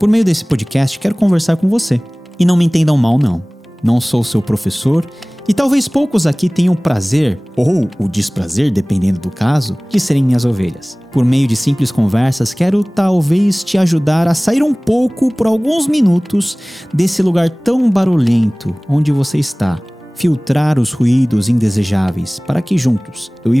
Por meio desse podcast, quero conversar com você. E não me entendam mal, não. Não sou seu professor e talvez poucos aqui tenham o prazer, ou o desprazer, dependendo do caso, de serem minhas ovelhas. Por meio de simples conversas, quero talvez te ajudar a sair um pouco por alguns minutos desse lugar tão barulhento onde você está. Filtrar os ruídos indesejáveis para que juntos, eu e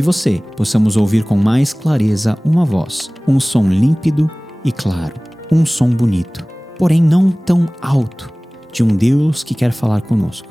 você, possamos ouvir com mais clareza uma voz, um som límpido e claro, um som bonito, porém não tão alto, de um Deus que quer falar conosco.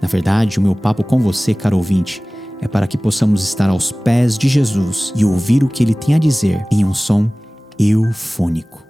Na verdade, o meu papo com você, caro ouvinte, é para que possamos estar aos pés de Jesus e ouvir o que ele tem a dizer em um som eufônico.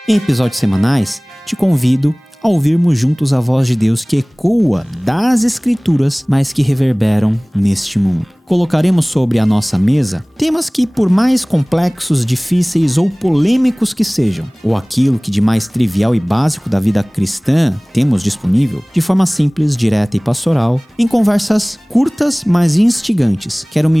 Em episódios semanais, te convido a ouvirmos juntos a voz de Deus que ecoa das Escrituras, mas que reverberam neste mundo. Colocaremos sobre a nossa mesa temas que, por mais complexos, difíceis ou polêmicos que sejam, ou aquilo que de mais trivial e básico da vida cristã temos disponível, de forma simples, direta e pastoral, em conversas curtas, mas instigantes, quero me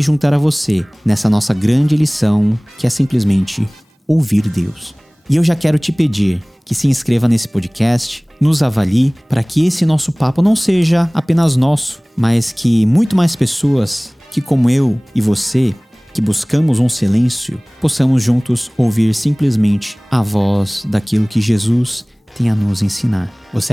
juntar a você nessa nossa grande lição que é simplesmente ouvir Deus. E eu já quero te pedir que se inscreva nesse podcast, nos avalie para que esse nosso papo não seja apenas nosso, mas que muito mais pessoas que como eu e você que buscamos um silêncio, possamos juntos ouvir simplesmente a voz daquilo que Jesus tem a nos ensinar. Você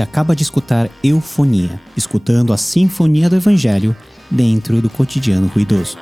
acaba de escutar Eufonia, escutando a sinfonia do Evangelho dentro do cotidiano ruidoso.